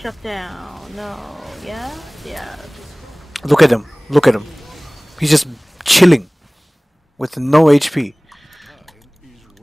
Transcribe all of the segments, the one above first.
Shut down. No. Yeah. Yeah. Look at him. Look at him. He's just chilling with no HP.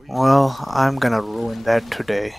Well, I'm gonna ruin that today.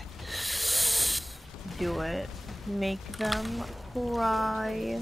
Do it. Make them cry.